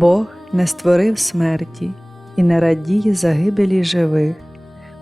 Бог не створив смерті і не радіє загибелі живих,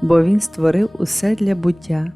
бо Він створив усе для буття.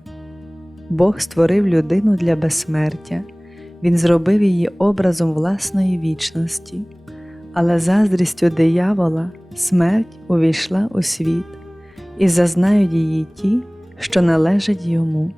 Бог створив людину для безсмертя, Він зробив її образом власної вічності, але заздрістю диявола смерть увійшла у світ, і зазнають її ті, що належать йому.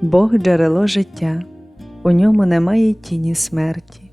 Бог джерело життя, у ньому немає тіні смерті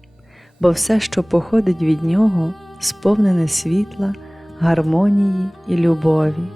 бо все, що походить від нього, сповнене світла, гармонії і любові.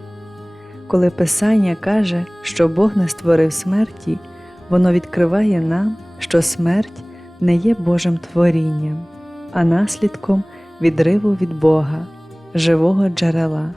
Коли Писання каже, що Бог не створив смерті, воно відкриває нам, що смерть не є Божим творінням, а наслідком відриву від Бога, живого джерела.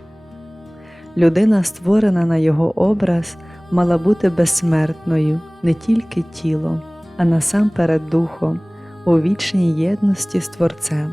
Людина, створена на Його образ, мала бути безсмертною не тільки тілом, а насамперед духом у вічній єдності з Творцем,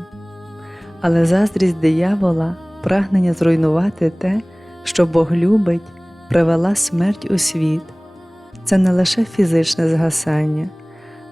але заздрість диявола, прагнення зруйнувати те, що Бог любить, привела смерть у світ. Це не лише фізичне згасання,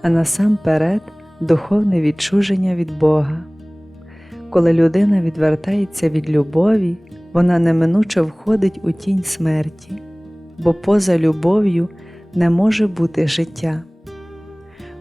а насамперед духовне відчуження від Бога. Коли людина відвертається від любові, вона неминуче входить у тінь смерті, бо поза любов'ю не може бути життя.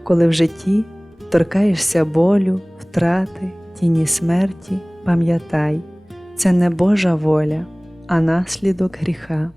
Коли в житті торкаєшся болю, втрати, тіні смерті, пам'ятай, це не Божа воля, а наслідок гріха.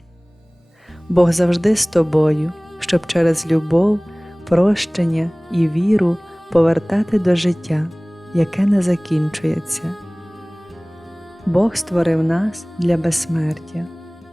Бог завжди з тобою, щоб через любов, прощення і віру повертати до життя, яке не закінчується. Бог створив нас для безсмертя,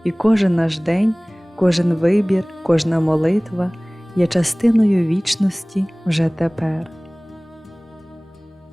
і кожен наш день, кожен вибір, кожна молитва є частиною вічності вже тепер.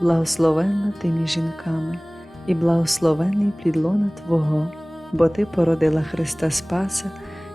благословенна ти між жінками, і благословений плідлона Твого, бо Ти породила Христа Спаса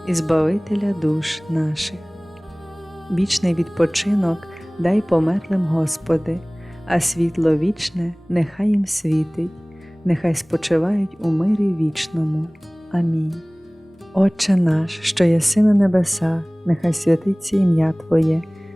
і Збавителя душ наших. Вічний відпочинок дай померлим Господи, а світло вічне нехай їм світить, нехай спочивають у мирі вічному. Амінь. Отче наш, що єси на небесах, нехай святиться ім'я Твоє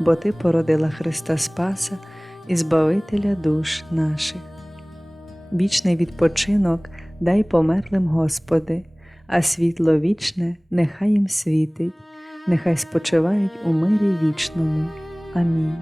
бо Ти породила Христа Спаса і Збавителя душ наших. Вічний відпочинок дай померлим Господи, а світло вічне нехай їм світить, нехай спочивають у мирі вічному. Амінь.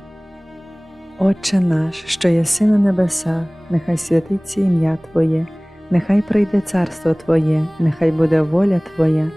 Отче наш, що єси на небесах, нехай святиться ім'я Твоє, нехай прийде царство Твоє, нехай буде воля Твоя,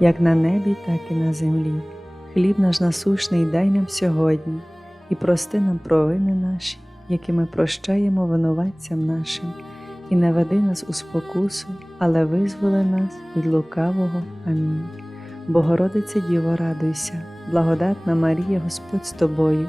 як на небі, так і на землі. Хліб наш насушний дай нам сьогодні, і прости нам провини наші, які ми прощаємо винуватцям нашим, і не веди нас у спокусу, але визволи нас від лукавого. Амінь. Богородице Діво, радуйся, благодатна Марія, Господь з тобою,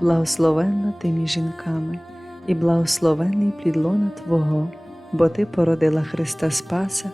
благословенна ти між жінками, і благословенний плід лона Твого, бо Ти породила Христа Спаса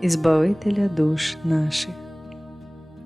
і Збавителя душ наших.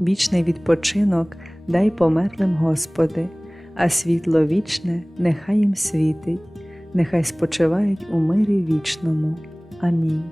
Вічний відпочинок дай померлим Господи, а світло вічне нехай їм світить, нехай спочивають у мирі вічному. Амінь.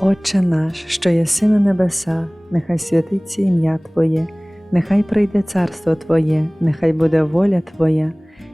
Отче наш, що єси на небесах, нехай святиться ім'я Твоє, нехай прийде царство Твоє, нехай буде воля Твоя,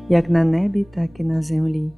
як на небі, так і на землі.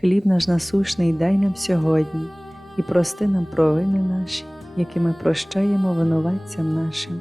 Хліб наш насушний дай нам сьогодні, і прости нам провини наші, які ми прощаємо винуватцям нашим,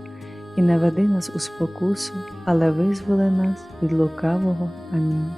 і не веди нас у спокусу, але визволи нас від лукавого. Амінь.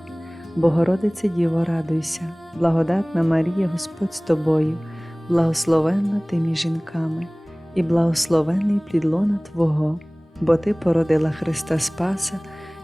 Богородице Діво, радуйся, благодатна Марія, Господь з тобою благословенна ти між жінками, і благословенний плід лона Твого, бо Ти породила Христа Спаса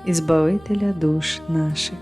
і Збавителя душ наших.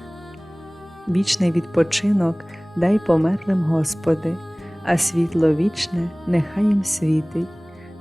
Вічний відпочинок дай померлим Господи, а світло вічне нехай їм світить,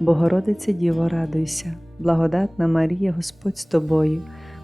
Богородице Діво, радуйся, благодатна Марія, Господь з тобою,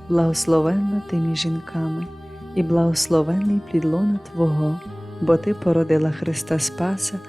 благословенна ти між жінками, і благословенний плід лона Твого бо Ти породила Христа Спаса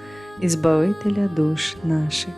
і Збавителя душ наших.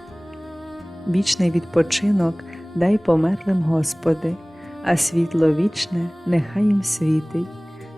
Вічний відпочинок дай померлим Господи, а світло вічне нехай їм світить,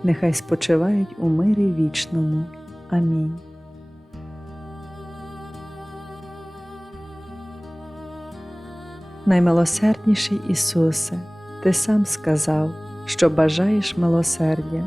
нехай спочивають у мирі вічному. Амінь. Наймилосердніший Ісусе, Ти сам сказав, що бажаєш милосердя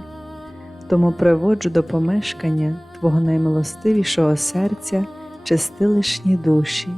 тому приводжу до помешкання Твого наймилостивішого серця чистилишні душі,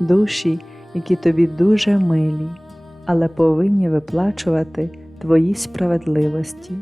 душі, які тобі дуже милі, але повинні виплачувати Твої справедливості.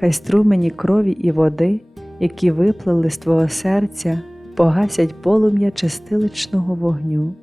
Хай струмені крові і води, які виплили з Твого серця, погасять полум'я чистиличного вогню,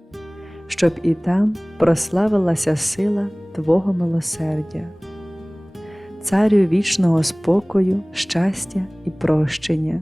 щоб і там прославилася сила Твого милосердя. Царю вічного спокою, щастя і прощення,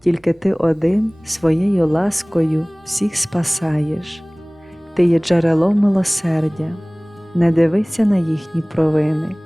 тільки ти один своєю ласкою всіх спасаєш, ти є джерелом милосердя, не дивися на їхні провини,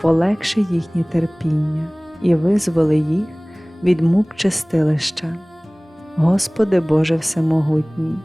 полегши їхні терпіння і визволи їх від мук чистилища. Господи Боже Всемогутній,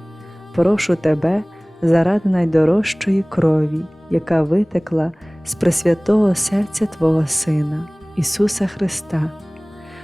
прошу Тебе заради найдорожчої крові, яка витекла з пресвятого серця Твого Сина, Ісуса Христа,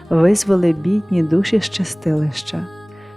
визволи бідні душі щастилища,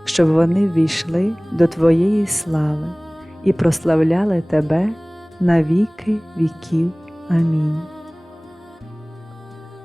щоб вони ввійшли до Твоєї слави і прославляли Тебе на віки віків. Амінь.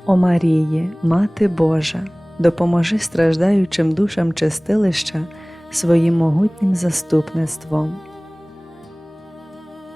О Маріє, Мати Божа, допоможи страждаючим душам чистилища своїм могутнім заступництвом.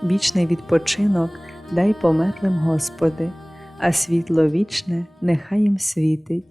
Вічний відпочинок дай померлим Господи, а світло вічне нехай їм світить,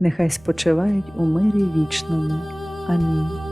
нехай спочивають у мирі вічному. Амінь.